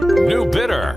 New bidder.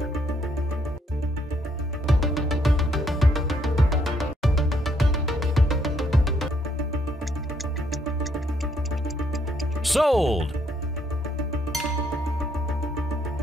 Sold.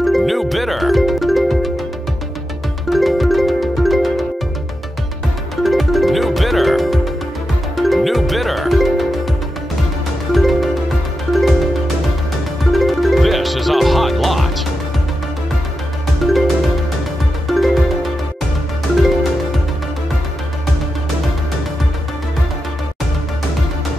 New bidder.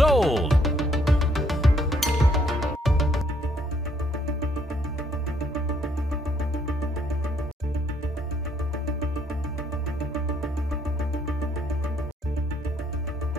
Sold.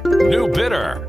New bidder.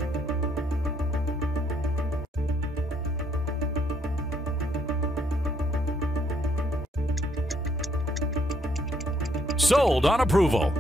Sold on approval.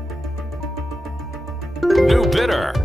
New bidder.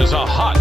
Is a hot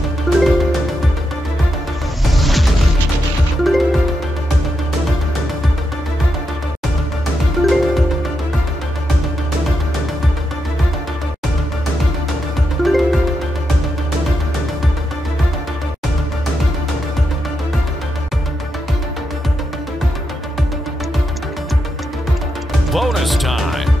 Bonus time.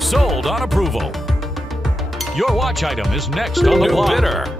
Sold on approval. Your watch item is next on the New block. bidder.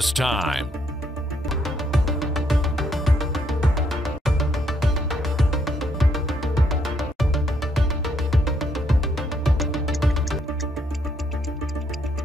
Bonus time.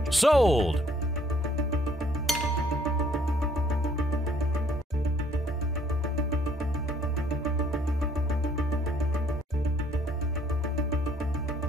Sold.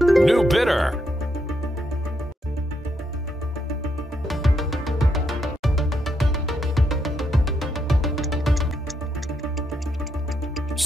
New bidder.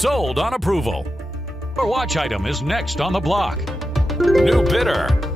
Sold on approval. Your watch item is next on the block. New bidder.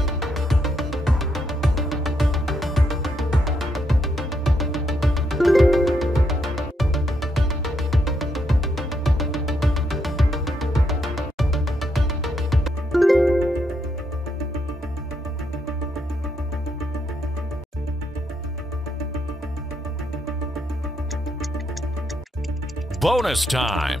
Bonus time.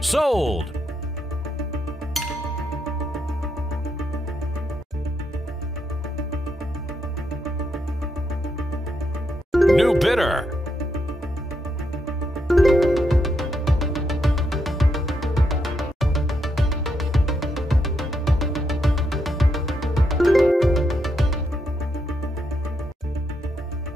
Sold. New bidder.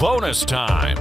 Bonus time.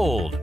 Sold.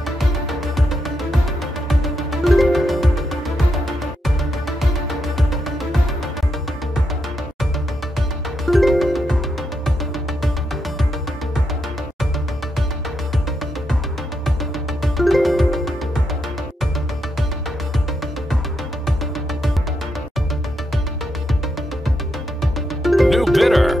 New bidder.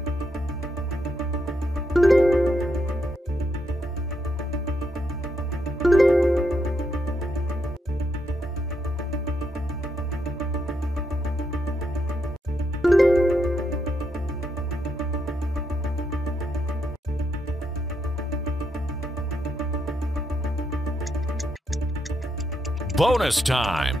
Bonus time.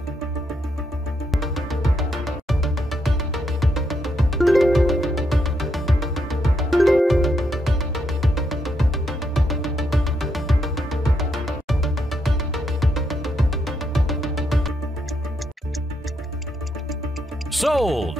Sold.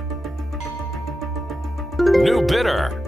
New bidder.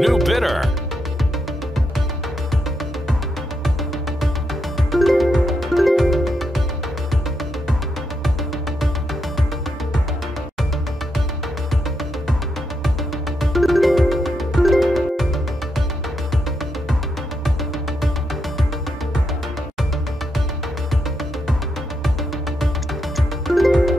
New bidder.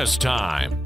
Time.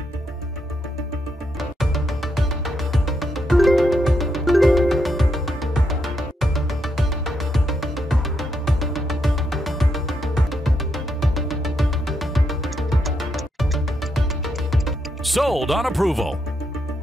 Sold on approval.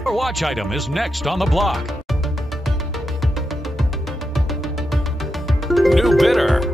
Our watch item is next on the block. New bidder.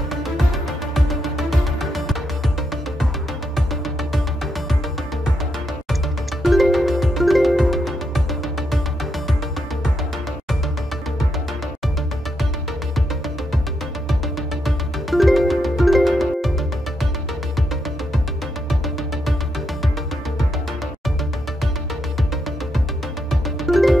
New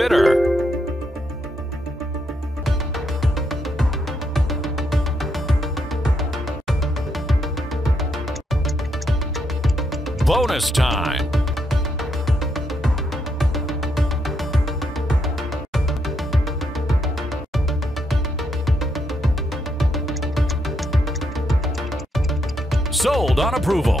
approval.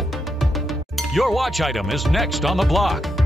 Your watch item is next on the block.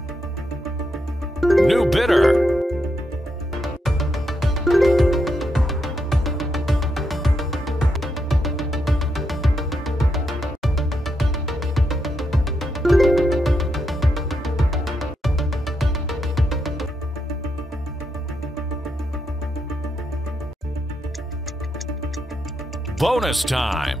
bonus time.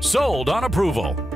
Sold on approval.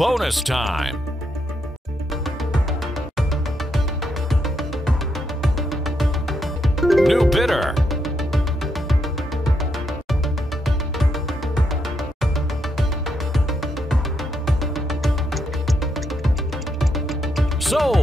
Bonus time. New bidder. Sold.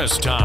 Bonus time.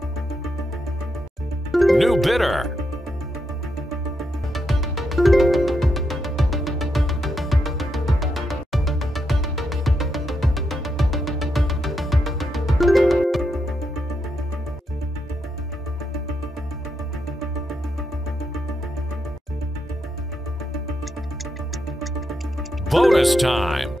Bonus time.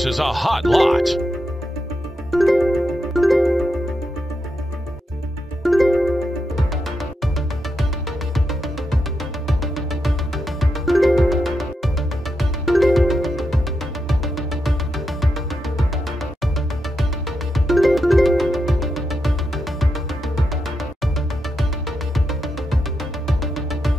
This is a hot lot.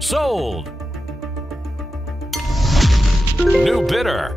Sold! New bidder.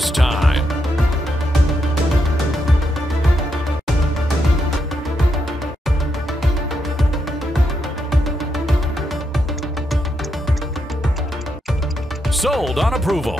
Time. Sold on approval.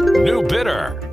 New bidder.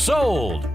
Sold.